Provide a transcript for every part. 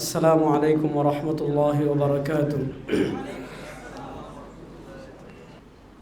আসসালামু আলাইকুম রহমতুল্লাহ ওবরাকাত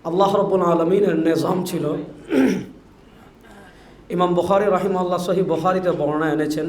আল্লাহ রব্বুল আলমিনের নিজাম ছিল, ইমাম বুখারি রহিমাল্লাহ সহি বুখারিতে বর্ণনা এনেছেন,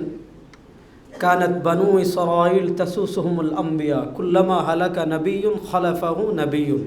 কানত বানু ইসরাইল তাসুসুহুমুল আম্বিয়া, কুল্লামা হালাকা নবিয়ুন খালাফাহু নবিয়ুন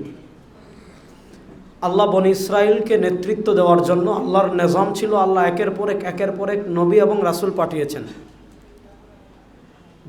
আল্লাহ বন ইসরায়েলকে নেতৃত্ব দেওয়ার জন্য আল্লাহর নিজাম ছিল, আল্লাহ একের পর এক, একের পর এক নবী এবং রাসূল পাঠিয়েছেন।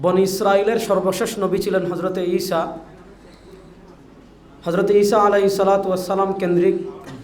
বনি ইসরায়েলের সর্বশেষ নবী ছিলেন হজরতে ঈসা। হজরত ঈসা আলাই সালাতাম কেন্দ্রিক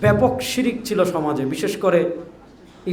ব্যাপক শিরিক ছিল সমাজে। বিশেষ করে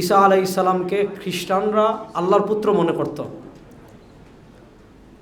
ঈসা আলাই সালামকে খ্রিস্টানরা আল্লাহর পুত্র মনে করত।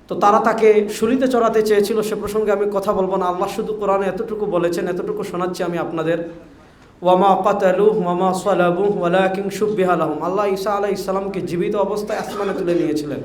তো তারা তাকে শুলিতে চড়াতে চেয়েছিল, সে প্রসঙ্গে আমি কথা বলব না। আল্লাহ শুধু কোরআনে এতটুকু বলেছেন, এতটুকু শোনাচ্ছি আমি আপনাদের। ওয়ামা কাতালু ওয়ামা সালাবু ওয়ালা কিং সুব্বিহালাহম আল্লাহ ঈসা আলাই ইসলামকে জীবিত অবস্থায় আসমানে তুলে নিয়েছিলেন।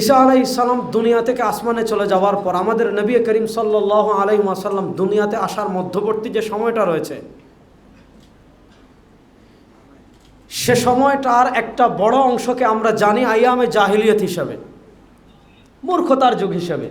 ঈসা আলাই ইসলাম দুনিয়া থেকে আসমানে চলে যাওয়ার পর আমাদের নবী করিম সাল্লাহ আলাই আসাল্লাম দুনিয়াতে আসার মধ্যবর্তী যে সময়টা রয়েছে, সে সময়টার একটা বড় অংশকে আমরা জানি আইয়ামে জাহিলিয়ত হিসাবে, মূর্খতার যুগ হিসাবে।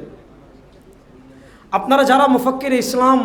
আপনারা যারা মুফক্কির ইসলাম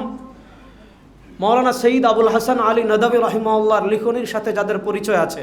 মৌলানা সঈদ আবুল হাসান আলী নদাবি রহিমাউল্লাহর লিখনির সাথে যাদের পরিচয় আছে,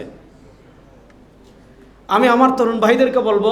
আমি আমার তরুণ ভাইদেরকে বলব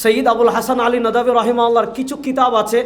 সঈদ আবুল হাসান আলী নদাবি রহিমাউল্লাহর কিছু কিতাব আছে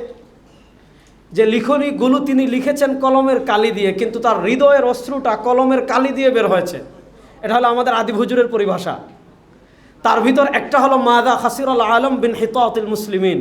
যে লিখনিগুলো তিনি লিখেছেন কলমের কালি দিয়ে, কিন্তু তার হৃদয়ের অশ্রুটা কলমের কালি দিয়ে বের হয়েছে। এটা হলো আমাদের আদি হুজুরের পরিভাষা। তার ভিতর একটা হলো মাদা খাসির আল আলম বিন হিতাতিল মুসলিমিন।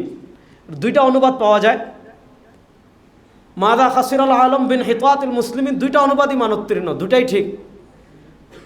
দুইটা অনুবাদ পাওয়া যায়। মাদা খাসির আল আলম বিন হিতাতিল মুসলিমিন দুইটা অনুবাদই মানোত্তীর্ণ দুটাই ঠিক।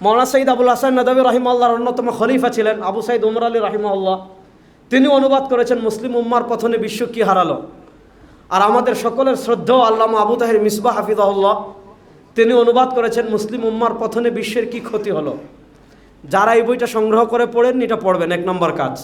মৌলানা সঈদ আবুল হাসান নদাবি রহিমাল্লাহর অন্যতম খলিফা ছিলেন আবু সাইদ উমর আলী রহিমাল্লাহ তিনি অনুবাদ করেছেন মুসলিম উম্মার পথনে বিশ্ব কি হারালো। আর আমাদের সকলের শ্রদ্ধেয় আল্লামা আবু তাহির মিসবাহ হাফিজাহুল্লাহ, তিনি অনুবাদ করেছেন মুসলিম উম্মার পথনে বিশ্বের কি ক্ষতি হলো। যারা এই বইটা সংগ্রহ করে পড়েন এটা পড়বেন, এক নম্বর কাজ।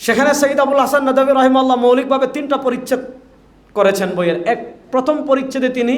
সেখানে সঈদ আবুল হাসান নদবী রহিমাল্লাহ মৌলিকভাবে তিনটা পরিচ্ছেদ করেছেন বইয়ের। এক, প্রথম পরিচ্ছেদে তিনি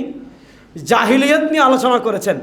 জাহিলিয়ত নিয়ে আলোচনা করেছেন।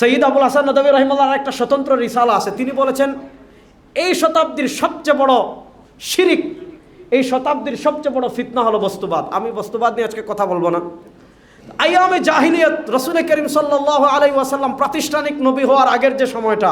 সঈদ আবুল হাসান নদবী রহিমাল্লাহর একটা স্বতন্ত্র রিসালা আছে। তিনি বলেছেন এই শতাব্দীর সবচেয়ে বড় শিরিক, এই শতাব্দীর সবচেয়ে বড় ফিতনা হলো বস্তুবাদ। আমি বস্তুবাদ নিয়ে আজকে কথা বলব না। আয়ামে জাহিলিয়ত রসুল করিম সাল্লাহ আলাই ওয়াসাল্লাম প্রাতিষ্ঠানিক নবী হওয়ার আগের যে সময়টা,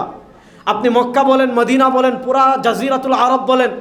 আপনি মক্কা বলেন, মদিনা বলেন, পুরা জাজিরাতুল আরব বলেন,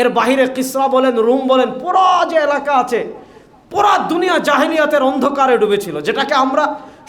এর বাহিরে কিসরা বলেন, রুম বলেন, পুরা যে এলাকা আছে, পুরা দুনিয়া জাহিলিয়াতের অন্ধকারে ডুবেছিল, যেটাকে আমরা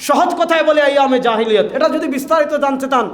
সহজ কথায় বলি আয়ামে জাহিলিয়ত। এটা যদি বিস্তারিত জানতে চান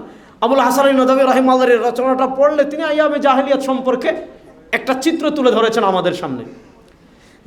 আবুল হাসান নদী রাহিম আল্লাহর রচনাটা পড়লে তিনি আয়ামে জাহিলিয়াত সম্পর্কে একটা চিত্র তুলে ধরেছেন আমাদের সামনে।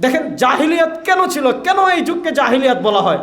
দেখেন, জাহিলিয়াত কেন ছিল? কেন এই যুগকে জাহিলিয়াত বলা হয়?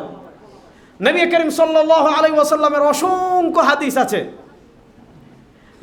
নবী করিম সাল্লাহ আলাই ওয়াসাল্লামের অসংখ্য হাদিস আছে।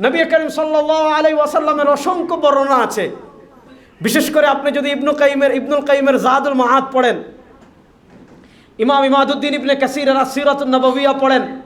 নবী করিম সাল্লাহ আলাই ওয়াসাল্লামের অসংখ্য বর্ণনা আছে। বিশেষ করে আপনি যদি ইবনু কাইমের, ইবনুল কাইমের জাহাদুল মাহাদ পড়েন, ইমাম ইমাদুদ্দিন ইবনে কাসির সিরাত নববিয়া পড়েন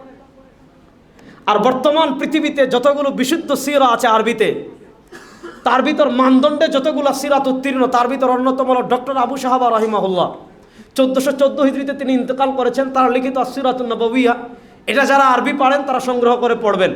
আর বর্তমান পৃথিবীতে যতগুলো বিশুদ্ধ সিরা আছে আরবিতে, তার ভিতর মানদণ্ডে যতগুলো সিরাত উত্তীর্ণ, তার ভিতর অন্যতম হল ডক্টর আবু সাহাবা রহিমাহুল্লাহ। চোদ্দোশো চোদ্দ হিজড়িতে তিনি ইন্তকাল করেছেন, তার লিখিত সিরাতুল নববিয়া এটা যারা আরবি পারেন, তারা সংগ্রহ করে পড়বেন।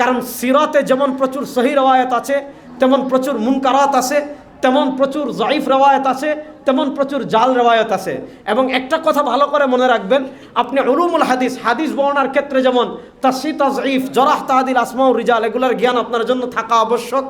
কারণ সিরাতে যেমন প্রচুর সহি রওয়ায়ত আছে, তেমন প্রচুর মুনকারাত আছে তেমন প্রচুর জাইফ রেওয়ায়ত আছে, তেমন প্রচুর জাল রেওয়ায়ত আছে। এবং একটা কথা ভালো করে মনে রাখবেন, আপনি উলুমুল হাদিস হাদিস বর্ণার ক্ষেত্রে যেমন তাসি তাজঈফ জরাহ, তাহাদিল, আসমাউ, রিজাল, এগুলোর জ্ঞান আপনার জন্য থাকা আবশ্যক।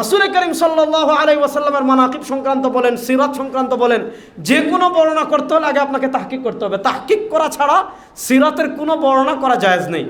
রসুল করিম সাল্লাহ আলাই ওয়াসাল্লামের মানাকিব সংক্রান্ত বলেন, সিরাত সংক্রান্ত বলেন, যে কোনো বর্ণনা করতে হলে আগে আপনাকে তাহকিক করতে হবে। তাহকিক করা ছাড়া সিরাতের কোনো বর্ণনা করা জায়েজ নেই।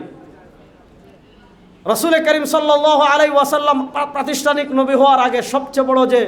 রসুল করিম সাল্লাহ আলাই ওয়াসাল্লাম প্রাতিষ্ঠানিক নবী হওয়ার আগে সবচেয়ে বড় যে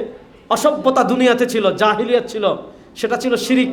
অসভ্যতা দুনিয়াতে ছিল, জাহিলিয়াত ছিল, সেটা ছিল শিরিক।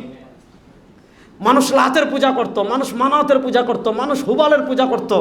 মানুষ লাতের পূজা করত, মানুষ মানাতের পূজা করত, মানুষ হুবালের পূজা করত,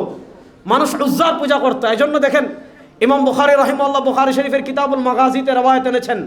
মানুষ উজ্জার পূজা করত। এই জন্য দেখেন, ইমাম বুখারি রহিমাল্লাহ বুখারি শরীফের কিতাবুল মাগাজিতে রবায়ত এনেছেন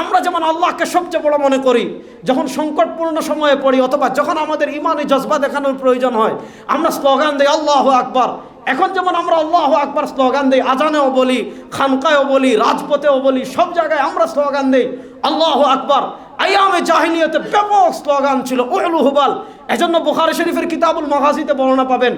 আমরা যেমন আল্লাহকে সবচেয়ে বড় মনে করি, যখন সংকটপূর্ণ সময়ে পড়ি অথবা যখন আমাদের ইমানি জজবা দেখানোর প্রয়োজন হয়, আমরা স্লোগান দিই, আল্লাহ আকবার। এখন যেমন আমরা আল্লাহ আকবার স্লোগান দিই, আজানেও বলি, খানকায়ও বলি, রাজপথেও বলি, সব জায়গায় আমরা স্লোগান দিই, আল্লাহ আকবার। আয়ামে জাহিলিয়তে ব্যাপক স্লোগান ছিল ওহলু হুবাল। এজন্য বুখারি শরীফের কিতাবুল মাগাজিতে বর্ণনা পাবেন,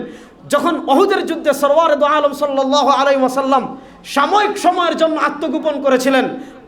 যখন অহুদের যুদ্ধে সরওয়ার দু আলম সাল্লাহ আলাই ওয়াসাল্লাম সাময়িক সময়ের জন্য আত্মগোপন করেছিলেন।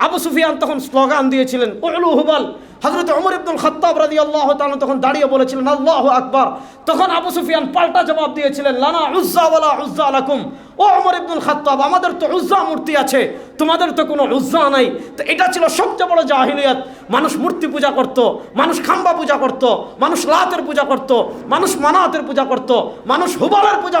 আবু সুফিয়ান তখন স্লোগান দিয়েছিলেন ওলু হুবাল হজরত ওমর ইবনুল খত্তাব রাদি আল্লাহ তাআলা তখন দাঁড়িয়ে বলেছিলেন, আল্লাহ আকবার। তখন আবু সুফিয়ান পাল্টা জবাব দিয়েছিলেন, লানা উজ্জা ওয়ালা উজ্জা আলাকুম ও ওমর ইবনুল খত্তাব, আমাদের তো উজ্জা মূর্তি আছে, তোমাদের তো কোনো উজ্জা নাই। তো এটা ছিল সবচেয়ে বড় জাহিলিয়াত। মানুষ মূর্তি পূজা করত, মানুষ খাম্বা পূজা করত, মানুষ লাতের পূজা করত, মানুষ মানাতের পূজা করত, মানুষ হুবালের পূজা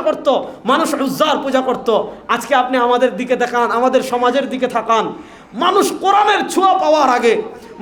করত, মানুষ উজ্জার পূজা করত। আজকে আপনি আমাদের দিকে দেখান, আমাদের সমাজের দিকে থাকান। মানুষ কোরআনের ছোঁয়া পাওয়ার আগে,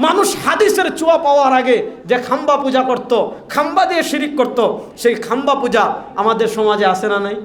মানুষ হাদিসের ছোঁয়া পাওয়ার আগে যে খাম্বা পূজা করত, খাম্বা দিয়ে শিরিক করত, সেই খাম্বা পূজা আমাদের সমাজে আসে না নাই?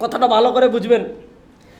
কথাটা ভালো করে বুঝবেন।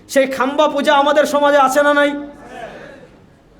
সেই খাম্বা পূজা আমাদের সমাজে আসে না নাই?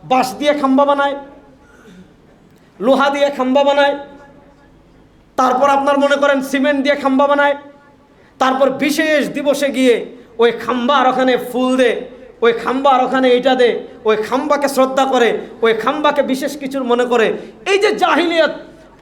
বাঁশ দিয়ে খাম্বা বানায়, লোহা দিয়ে খাম্বা বানায়, তারপর আপনার মনে করেন সিমেন্ট দিয়ে খাম্বা বানায়, তারপর বিশেষ দিবসে গিয়ে ওই খাম্বার ওখানে ফুল দে ওই খাম্বার ওখানে এইটা দে। ওই খাম্বাকে শ্রদ্ধা করে, ওই খাম্বাকে বিশেষ কিছুর মনে করে। এই যে জাহিলিয়ত,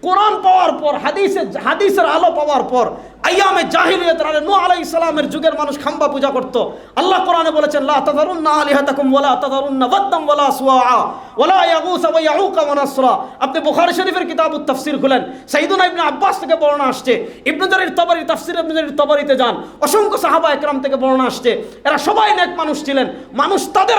কোরআন পাওয়ার পর হাদিসের হাদিসের আলো পাওয়ার পর, আয়ামে জাহিলিয়ত আলে নু আলাই ইসলামের যুগের মানুষ খাম্বা পূজা করত। আল্লাহ কোরআনে বলেছেন, লা তাদারুন্না আলিহাতাকুম ওয়ালা তাদারুন্না ওয়াদ্দাম ওয়ালা সুওয়া ওয়ালা ইয়াগুস ওয়া ইয়াউকা ওয়া নাসরা। আপনি বুখারী শরীফের কিতাবুত তাফসীর খুলেন। সাইয়্যিদুনা ইবনে আব্বাস থেকে বর্ণনা আসছে। ইবনে জারির তবরী তাফসীর, ইবনে জারির তবরীতে যান। অসংখ্য সাহাবা একরাম থেকে বর্ণনা আসছে। এরা সবাই নেক মানুষ ছিলেন। মানুষ তাদের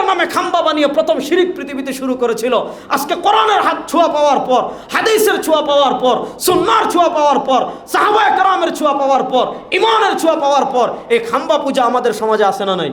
নামে খাম্বা বানিয়ে প্রথম শিরিক পৃথিবীতে শুরু করেছিল। আজকে কোরআনের হাত ছোঁয়া পাওয়ার পর, হাদিসের ছোঁয়া পাওয়ার পর সুন্নার ছোঁয়া পাওয়ার পর, সাহাবা একরামের ছোঁয়া পাওয়ার পর ইমানের ছোঁয়া পাওয়ার পর, এই খাম্বা পূজা আমাদের সমাজে আসে না নাই?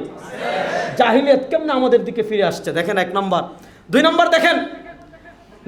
জাহিলিয়ত কেমনে আমাদের দিকে ফিরে আসছে? দেখেন এক নম্বর। দুই নম্বর দেখেন,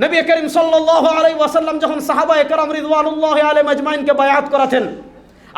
নবী করিম সাল্লাল্লাহু আলাইহি ওয়াসাল্লাম যখন সাহাবা একরাম রিদওয়ানুল্লাহি আলাইহিম আজমাইনকে বায়াত করাতেন,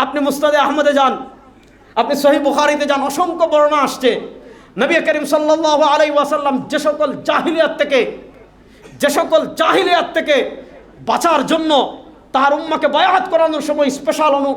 আপনি মুস্তাদে আহমদে যান, আপনি সহি বুখারীতে যান, অসংখ্য বর্ণনা আসছে। নবী করিম সাল্লাল্লাহু আলাইহি ওয়াসাল্লাম যে সকল জাহিলিয়াত থেকে, যে সকল জাহিলিয়াত থেকে বাঁচার জন্য তার উম্মাকে বায়াত করানোর সময় স্পেশাল অনু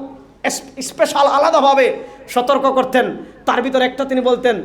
স্পেশাল আলাদাভাবে সতর্ক করতেন। তার ভিতরে একটা তিনি বলতেন,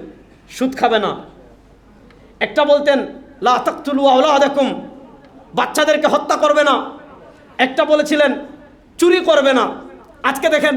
সুদ খাবে না। একটা বলতেন লা বাচ্চাদেরকে হত্যা করবে না। একটা বলেছিলেন, চুরি করবে না। আজকে দেখেন,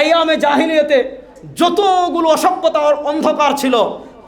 আইয়ামে জাহিলিয়াতে যতগুলো অসভ্যতা অন্ধকার ছিল,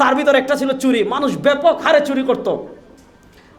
তার ভিতরে একটা ছিল চুরি। মানুষ ব্যাপক হারে চুরি করত।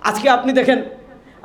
আজকে আপনি দেখেন,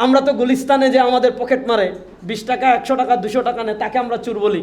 আমরা তো গুলিস্তানে যে আমাদের পকেট মারে, বিশ টাকা, একশো টাকা, দুশো টাকা নেয়, তাকে আমরা চুর বলি।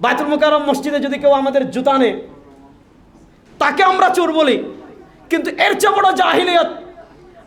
বাইতুল মুকাররম মসজিদে যদি কেউ আমাদের জুতা নেয়, তাকে আমরা চোর বলি। কিন্তু এর চেয়ে বড় জাহিলিয়ত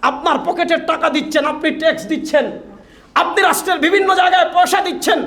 আপনার পকেটের টাকা দিচ্ছেন, আপনি ট্যাক্স দিচ্ছেন, আপনি রাষ্ট্রের বিভিন্ন জায়গায় পয়সা দিচ্ছেন,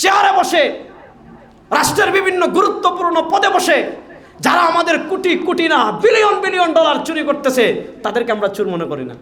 চেয়ারে বসে, রাষ্ট্রের বিভিন্ন গুরুত্বপূর্ণ পদে বসে, যারা আমাদের কোটি কোটি না বিলিয়ন বিলিয়ন ডলার চুরি করতেছে, তাদেরকে আমরা চুর মনে করি না।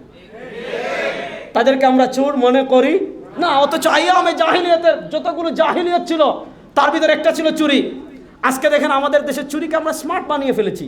তাদেরকে আমরা চোর মনে করি না, অথচ আইয়ামে জাহিলিয়তের যতগুলো জাহিলিয়ত ছিল, তার ভিতরে একটা ছিল চুরি। আজকে দেখেন আমাদের দেশে চুরিকে আমরা স্মার্ট বানিয়ে ফেলেছি।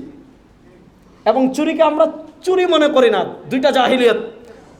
এবং চুরিকে আমরা চুরি মনে করি না। দুইটা জাহিলিয়ত।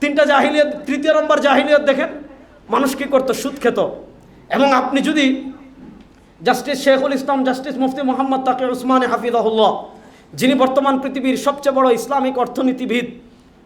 তিনটা জাহিলিয়ত, তৃতীয় নম্বর জাহিলিয়ত দেখেন, মানুষ কী করতো? সুদ খেত। এবং আপনি যদি জাস্টিস শেখুল ইসলাম, জাস্টিস মুফতি মোহাম্মদ তাকে উসমান হাফিজাহুল্লাহ, যিনি বর্তমান পৃথিবীর সবচেয়ে বড় ইসলামিক অর্থনীতিবিদ,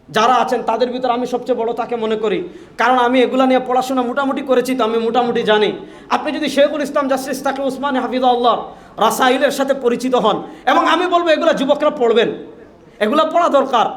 যারা আছেন, তাদের ভিতরে আমি সবচেয়ে বড় তাকে মনে করি। কারণ আমি এগুলা নিয়ে পড়াশোনা মোটামুটি করেছি, তো আমি মোটামুটি জানি। আপনি যদি শেখুল ইসলাম, জাস্টিস তাকে উসমান হাফিজাউল্লাহ রাসাইলের সাথে পরিচিত হন, এবং আমি বলব এগুলো যুবকরা পড়বেন। এগুলো পড়া দরকার।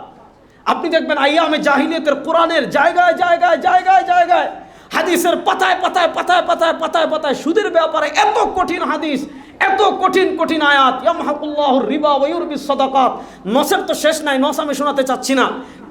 আপনি দেখবেন আইয়ামে জাহিলিয়তের কোরআনের জায়গায় জায়গায় জায়গায় জায়গায় হাদিসের পাতায় পাতায় পাতায় পাতায় পাতায় পাতায় সুদের ব্যাপারে এত কঠিন হাদিস, এত কঠিন কঠিন আয়াত। ইয়ামহাকুল্লাহুর রিবা ওয়ুরবিস সাদাকাত। নসের তো শেষ নাই, নস আমি শোনাতে চাচ্ছি না।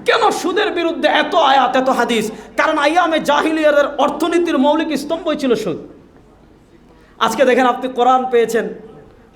কেন সুদের বিরুদ্ধে এত আয়াত, এত হাদিস? কারণ আইয়ামে জাহিলিয়াদের অর্থনীতির মৌলিক স্তম্ভই ছিল সুদ। আজকে দেখেন আপনি কোরআন পেয়েছেন,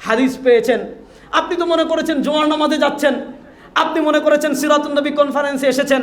হাদিস পেয়েছেন। আপনি তো মনে করেছেন জোয়ার নামাজে যাচ্ছেন আপনি মনে করেছেন সিরাতুন্নবী কনফারেন্সে এসেছেন?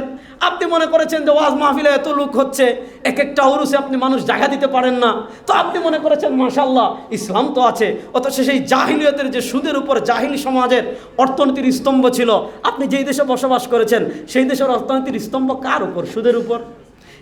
আপনি মনে করেছেন যে ওয়াজ মাহফিলে এত লোক হচ্ছে এক একটা অরুসে আপনি মানুষ জায়গা দিতে পারেন না। তো আপনি মনে করেছেন মাশাল্লাহ ইসলাম তো আছে, অথচ সেই জাহিলিয়তের যে সুদের উপর জাহিলি সমাজের অর্থনীতির স্তম্ভ ছিল, আপনি যেই দেশে বসবাস করেছেন, সেই দেশের অর্থনীতির স্তম্ভ কার উপর? সুদের উপর।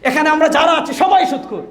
এখানে আমরা যারা আছি, সবাই সুদখোর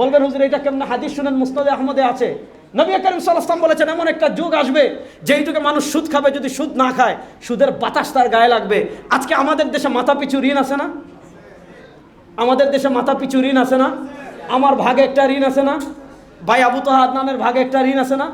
বলবেন, হুজুর, এটা কেমন হাদিস শুনেন মুস্তাদে আহমদে আছে? নবী করিম সাল্লাম বলেছেন, এমন একটা যুগ আসবে যেই যুগে মানুষ সুদ খাবে, যদি সুদ না খায়, সুদের বাতাস তার গায়ে লাগবে। আজকে আমাদের দেশে মাথা পিছু ঋণ আছে না? আমাদের দেশে মাথা পিছু ঋণ আছে না? আমার ভাগে একটা ঋণ আছে না? ভাই আবু তো আদনানের ভাগে একটা ঋণ আছে না?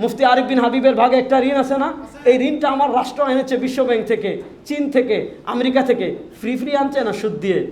মুফতি আরিফ বিন হাবিবের ভাগে একটা ঋণ আছে না? এই ঋণটা আমার রাষ্ট্র এনেছে বিশ্ব ব্যাংক থেকে, চীন থেকে, আমেরিকা থেকে। ফ্রি ফ্রি আনছে না সুদ দিয়ে?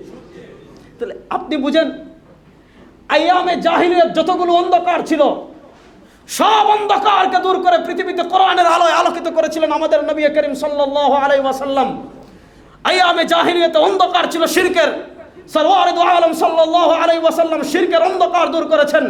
তাহলে আপনি বুঝেন, আইয়ামে জাহিলিয়াত যতগুলো অন্ধকার ছিল সব অন্ধকারকে দূর করে পৃথিবীতে কোরআনের আলোয় আলোকিত করেছিলেন আমাদের নবী করিম সাল্লাল্লাহু আলাইহি ওয়াসাল্লাম। আয়ামে জাহিলিয়াতে অন্ধকার ছিল শিরকের। সরওয়ার আলম সাল্লাল্লাহু আলাইহি ওয়াসাল্লাম শিরকের অন্ধকার দূর করেছেন।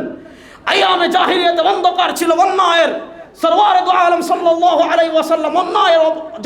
আয়ামে জাহিলিয়াতে অন্ধকার ছিল অন্যায়ের। সরওয়ার আলম সাল্লাল্লাহু আলাইহি ওয়াসাল্লাম অন্যায়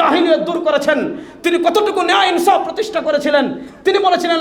জাহিলিয়াত দূর করেছেন। তিনি কতটুকু ন্যায় ইনসাফ প্রতিষ্ঠা করেছিলেন? তিনি বলেছিলেন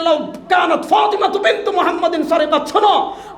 কানাত ফাতিমা তু বিনতু মুহাম্মাদিন সারিকাত শোনো,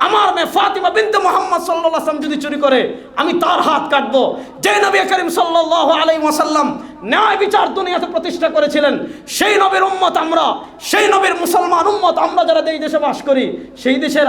আমার মেয়ে ফাতিমা মুহাম্মদ সাল্লাল্লাহু আলাইহি ওয়াসাল্লাম যদি চুরি করে, আমি তার হাত কাটবো। যে নবী করিম সাল্লাল্লাহু আলাইহি ওয়াসাল্লাম ন্যায় বিচার দুনিয়াতে প্রতিষ্ঠা করেছিলেন। সেই নবীর উম্মত আমরা, সেই নবীর মুসলমান উম্মত আমরা যারা এই দেশে বাস করি, সেই দেশের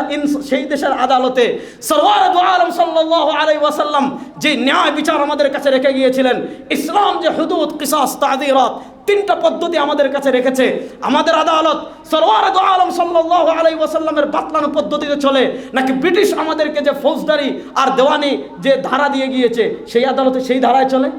সেই দেশের আদালতে সরওয়ার আলম সাল্লাল্লাহু আলাইহি ওয়াসাল্লাম যে ন্যায় বিচার আমাদের কাছে রেখে গিয়েছিলেন, ইসলাম যে হুদুদ, কিসাস তাদিরাত তিনটা পদ্ধতি আমাদের কাছে রেখেছে। আমাদের আদালত সরওয়ার আলম সাল্লাল্লাহু আলাইহি ওয়াসাল্লামের বাতলানো পদ্ধতিতে চলে, নাকি ব্রিটিশ আমাদেরকে যে ফৌজদারি আর দেওয়ানি যে ধারা দিয়ে গিয়েছে, সেই আদালতে সেই ধারায় চলে?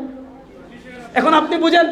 এখন আপনি বুঝেন,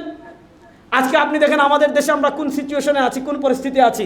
আজকে আপনি দেখেন আমাদের দেশে আমরা কোন সিচুয়েশনে আছি, কোন পরিস্থিতি আছি?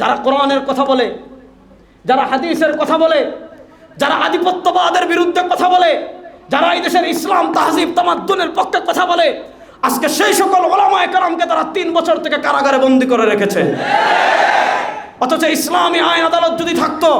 যারা কোরআনের কথা বলে, যারা হাদিসের কথা বলে, যারা আধিপত্যবাদের বিরুদ্ধে কথা বলে, যারা এই দেশের ইসলাম তাহজিব তামাদ্দুনের পক্ষে কথা বলে, আজকে সেই সকল ওলামায় কারামকে তারা তিন বছর থেকে কারাগারে বন্দি করে রেখেছে। অথচ ইসলামী আইন আদালত যদি থাকতো,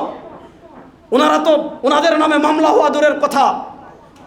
ওনারা তো, ওনাদের নামে মামলা হওয়া দূরের কথা।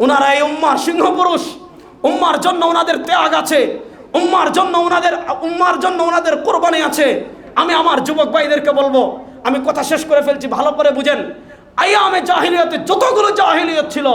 ওনারা এই উম্মার সিংহ পুরুষ উম্মার জন্য ওনাদের ত্যাগ আছে। উম্মার জন্য ওনাদের, উম্মার জন্য ওনাদের কোরবানি আছে। আমি আমার যুবক ভাইদেরকে বলব, আমি কথা শেষ করে ফেলছি, ভালো করে বুঝেন। আইয়ামে জাহিলিয়তে যতগুলো জাহিলিয়ত ছিল,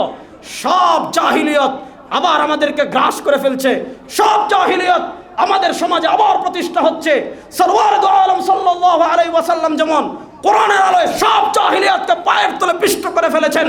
সব জাহিলিয়ত আবার আমাদেরকে গ্রাস করে ফেলছে। সব জাহিলিয়ত আমাদের সমাজে আবার প্রতিষ্ঠা হচ্ছে। সরওয়ার আলম সাল্লাল্লাহু আলাইহি ওয়াসাল্লাম যেমন কোরআনের আলোয় সব জাহিলিয়াতকে পায়ের তলে পিষ্ট করে ফেলেছেন।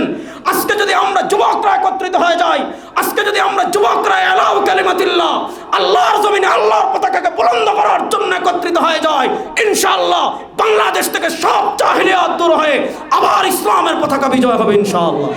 আজকে যদি আমরা যুবকরা একত্রিত হয়ে যাই, আজকে যদি আমরা যুবকরা এলাও কালিমাতিল্লাহ, আল্লাহর জমিনে আল্লাহর পতাকাকে বুলন্দ করার জন্য একত্রিত হয়ে যায় ইনশাআল্লাহ বাংলাদেশ থেকে সব জাহিলিয়াত দূর হয়ে আবার ইসলামের পতাকা বিজয় হবে ইনশাআল্লাহ।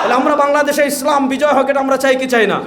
তাহলে আমরা বাংলাদেশে ইসলাম বিজয় হোক এটা আমরা চাই কি চাই না?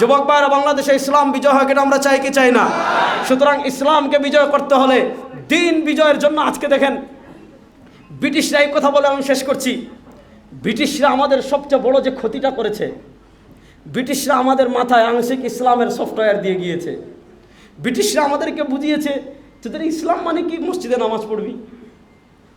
যুবক ভাইরা বাংলাদেশে ইসলাম বিজয় হোক এটা আমরা চাই কি চাই না? সুতরাং ইসলামকে বিজয় করতে হলে দিন বিজয়ের জন্য আজকে দেখেন ব্রিটিশরা এই কথা বলে আমি শেষ করছি। ব্রিটিশরা আমাদের সবচেয়ে বড় যে ক্ষতিটা করেছে, ব্রিটিশরা আমাদের মাথায় আংশিক ইসলামের সফটওয়্যার দিয়ে গিয়েছে। ব্রিটিশরা আমাদেরকে বুঝিয়েছে তোদের ইসলাম মানে কি? মসজিদে নামাজ পড়বি,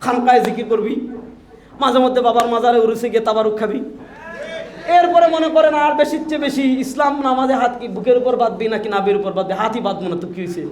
খানকায় জিকির করবি, মাঝে মধ্যে বাবার মাজারে উরুসে গিয়ে তাবারুক খাবি। এরপরে মনে করেন আর বেশির চেয়ে বেশি ইসলাম নামাজে হাত কি বুকের উপর বাঁধবি নাকি নাবির উপর বাঁধবি? হাতই বাঁধবো না তো কি হয়েছে?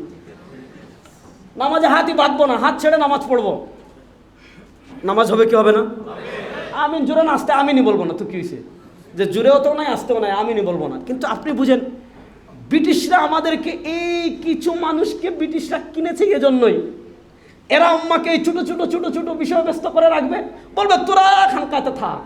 নামাজে হাতই বাঁধবো না, হাত ছেড়ে নামাজ পড়ব। নামাজ হবে কি হবে না? আমিন জুড়ে না আসতে আমিনই বলব না, তো কি হয়েছে যে জুড়েও তো নাই, আসতেও নাই, আমিনই বলব না। কিন্তু আপনি বুঝেন, ব্রিটিশরা আমাদেরকে এই কিছু মানুষকে ব্রিটিশরা কিনেছে এজন্যই। এরা আম্মাকে এই ছোটো ছোটো ছোটো ছোটো বিষয় ব্যস্ত করে রাখবে। বলবে, তোরা খানকাতে থাক।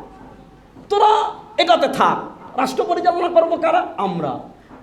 তোরা এটাতে থাক। রাষ্ট্র পরিচালনা করব কারা? আমরা।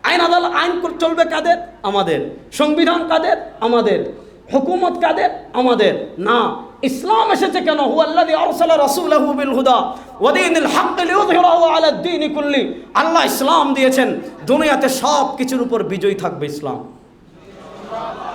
আইন আদালত, আইন চলবে কাদের? আমাদের। সংবিধান কাদের? আমাদের। হুকুমত কাদের? আমাদের। না, ইসলাম এসেছে কেন? হুয়াল্লাযী আরসালা রাসূলাহু বিল হুদা ওয়া হক লিইয়ুযহিরাহু আলা দ্বীনি কুল্লি। আল্লাহ ইসলাম দিয়েছেন, দুনিয়াতে সব কিছুর উপর বিজয়ী থাকবে ইসলাম।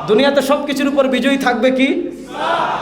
দুনিয়াতে সব কিছুর উপর বিজয়ী থাকবে কি?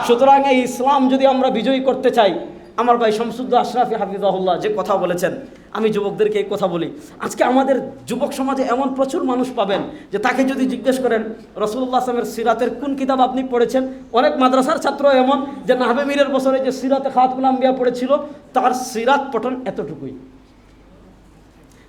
সুতরাং এই ইসলাম যদি আমরা বিজয়ী করতে চাই, আমার ভাই শামসুদ্দ আশরাফি হাফিজাহুল্লাহ যে কথা বলেছেন আমি যুবকদেরকে এই কথা বলি। আজকে আমাদের যুবক সমাজে এমন প্রচুর মানুষ পাবেন যে তাকে যদি জিজ্ঞেস করেন রসুল্লাহ আসলামের সিরাতের কোন কিতাব আপনি পড়েছেন? অনেক মাদ্রাসার ছাত্র এমন যে নাহবে মীরের বছরে যে সিরাতে খাতমুল আম্বিয়া পড়েছিল, তার সিরাত পঠন এতটুকুই।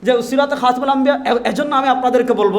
যে সিরাতে খাতমুল আম্বিয়া এজন্য আমি আপনাদেরকে বলব,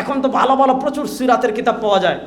এখন তো ভালো ভালো প্রচুর সিরাতের কিতাব পাওয়া যায়।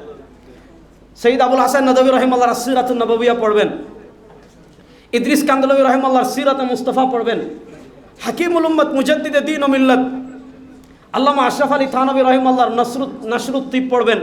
সঈদ আবুল হাসান নদবী রহিমাল্লাহ সিরাত নববিয়া পড়বেন। ইদ্রিস কান্দলবী রহিমাল্লাহর সিরাত মুস্তফা পড়বেন। হাকিমুল উম্মত মুজদ্দিদে দিন ও মিল্লত। আল্লামা আশরাফ আলী থানবী রহিমাল্লাহর নসরুত নসরুদ্দীপ পড়বেন।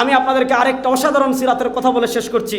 আমি আপনাদেরকে আরেকটা অসাধারণ সিরাতের কথা বলে শেষ করছি।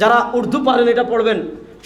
যারা উর্দু পারেন এটা পড়বেন।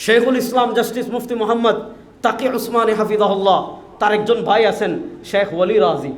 শেখুল ইসলাম জাস্টিস মুফতি মোহাম্মদ তাকি উসমানী হাফিজাহুল্লাহ, তার একজন ভাই আছেন শেখ ওয়ালি রাজি।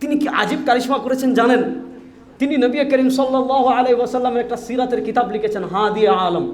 তিনি কি আজিব কারিশমা করেছেন জানেন? তিনি নবী করিম সাল্লাহ আলাই ওয়াসাল্লামের একটা সিরাতের কিতাব লিখেছেন হা দিয়ে আলম।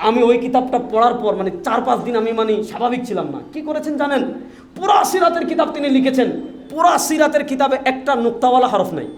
আমি ওই কিতাবটা পড়ার পর মানে চার পাঁচ দিন আমি মানে স্বাভাবিক ছিলাম না। কি করেছেন জানেন? পুরা সিরাতের কিতাব তিনি লিখেছেন। পুরা সিরাতের কিতাবে একটা নোক্তাওয়ালা হরফ নাই।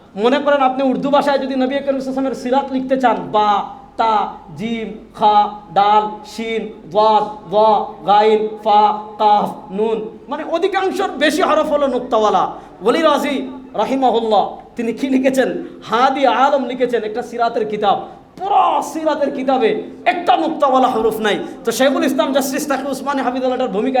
মনে করেন আপনি উর্দু ভাষায় যদি নবী করিম সিরাত লিখতে চান, বা, তা, জিম, খা, ডাল, শিন ওয়াদ ওয়া, গাইন, ফা, কাফ, নুন মানে অধিকাংশর বেশি হরফ হলো নোক্তাওয়ালা। ওলি রাজি রাহিমাহুল্লাহ, তিনি কি লিখেছেন? হাদি আলম লিখেছেন একটা সিরাতের কিতাব। পুরো সিরাতের কিতাবে একটা মুক্তাওয়ালা হরফ নাই। তো শেখুল ইসলাম জাস্টিস তাকে উসমানী হাবিদুল্লাহটার ভূমিকা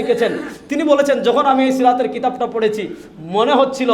লিখেছেন। তিনি বলেছেন, যখন আমি এই সিরাতের কিতাবটা পড়েছি, মনে হচ্ছিল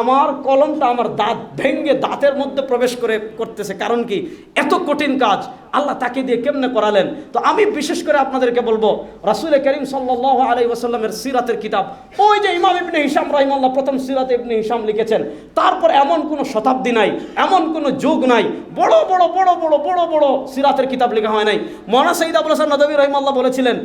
আমার কলমটা আমার দাঁত ভেঙ্গে দাঁতের মধ্যে প্রবেশ করে করতেছে। কারণ কি? এত কঠিন কাজ। আল্লাহ তাকে দিয়ে কেমনে করালেন? তো আমি বিশেষ করে আপনাদেরকে বলব, রাসুল করিম সাল্লাহ আলাই ওসাল্লামের সিরাতের কিতাব। ওই যে ইমাম ইবনে হিসাম রহিমাল্লাহ প্রথম সিরাত ইবনে হিসাম লিখেছেন, তারপর এমন কোনো শতাব্দী নাই, এমন কোনো যুগ নাই, বড় বড় বড় বড় বড় বড় সিরাতের কিতাব লেখা হয় নাই। মনা সঈদ আবুল হাসান নদী রহিমাল্লাহ বলেছিলেন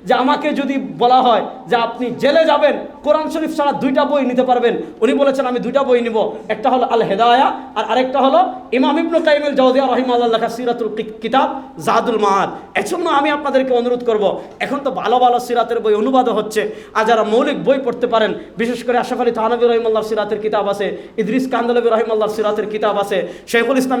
যে, আমাকে যদি বলা হয় যে, আপনি জেলে যাবেন কোরআন শরীফ ছাড়া দুইটা বই নিতে পারবেন। উনি বলেছেন, আমি দুইটা বই নিব। একটা হলো আল হেদায়া আর আরেকটা হলো ইমাম ইবনু কাইমুল জাউদিয়া রহিমাল্লাহ সিরাতুল কিতাব জাহাদুল মাহাদ এজন্য আমি আপনাদেরকে অনুরোধ করব, এখন তো ভালো ভালো সিরাতের বই অনুবাদও হচ্ছে। আর যারা মৌলিক বই পড়তে পারেন, বিশেষ করে আশরাফ আলী থানবী রহিমাল্লাহ সিরাতের কিতাব আছে, ইদ্রিস কান্দলবী রহিমাল্লাহ সিরাতের কিতাব আছে শেখুল ইসলাম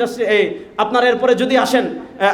জাসি এই আপনার এরপরে যদি আসেন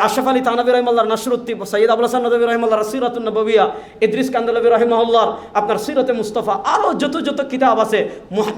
আশরাফ আলী থানবী রহিমাল্লাহ নসরুদ্দি সৈয়দ আবুল হাসান নদী রহিমাল্লাহ সিরাতুল নববিয়া ইদ্রিস কান্দলবী রহিমাল্লাহর আপনার সিরতে মুস্তফা আরও যত যত কিতাব আছে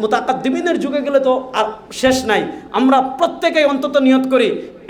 মোতাকাদ্দিমিনের যুগে গেলে তো আর শেষ নাই। আমরা প্রত্যেকেই অন্তত নিয়ত করি,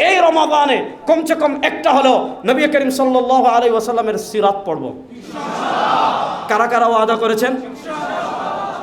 এই রমাদানে কমসে কম একটা হলো নবী করিম সাল্লাহ আলাই ওয়াসাল্লামের সিরাত পড়ব। কারা কারা ওয়াদা করেছেন?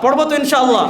পড়ব তো ইনশাআল্লাহ।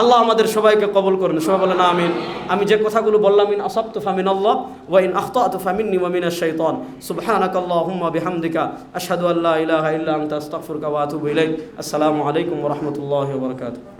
আল্লাহ আমাদের সবাইকে কবল করেন। সবাই বলেন, আমিন। আমি যে কথাগুলো বললাম, ইন আসাবত ফামিন আল্লাহ ওয়া ইন আখতাতু ফামিন নিমিন শৈতন শাইতান। সুবহানাকাল্লাহুম্মা বিহামদিকা, আশহাদু আল্লা ইলাহা ইল্লা আনতা, আস্তাগফিরুকা ওয়া আতুবু ইলাইক। আসসালামু আলাইকুম ওয়া রাহমাতুল্লাহি ওয়া বারাকাতুহু।